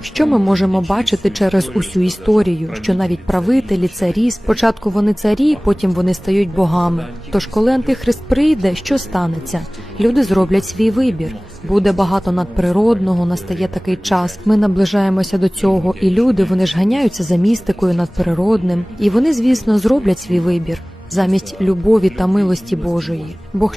Що ми можемо бачити через усю історію? Що навіть правителі, царі, спочатку вони царі, потім вони стають богами. Тож, коли антихрист прийде, що станеться? Люди зроблять свій вибір. Буде багато надприродного, настає такий час. Ми наближаємося до цього, і люди вони ж ганяються за містикою надприродним, і вони, звісно, зроблять свій вибір замість любові та милості Божої. Бог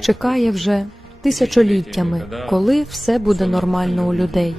чекає вже тисячоліттями, коли все буде нормально у людей.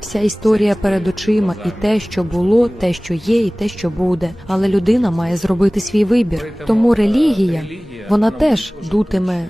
Вся історія перед очима, і те, що було, те, що є, і те, що буде. Але людина має зробити свій вибір. Тому релігія вона теж дутиме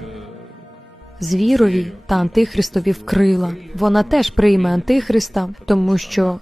звірові та антихристові в крила. Вона теж прийме антихриста, тому що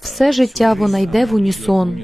все життя вона йде в унісон.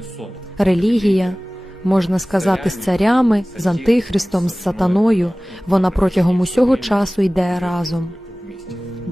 Релігія, можна сказати, з царями, з антихристом, з сатаною. Вона протягом усього часу йде разом.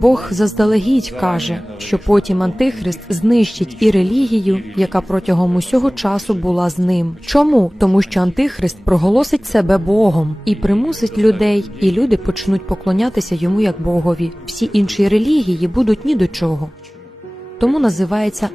Бог заздалегідь каже, що потім антихрист знищить і релігію, яка протягом усього часу була з ним. Чому? Тому що антихрист проголосить себе Богом і примусить людей, і люди почнуть поклонятися йому як Богові. Всі інші релігії будуть ні до чого. Тому називається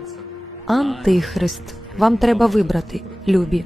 антихрист. Вам треба вибрати, любі,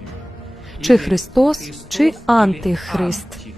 чи Христос, чи антихрист.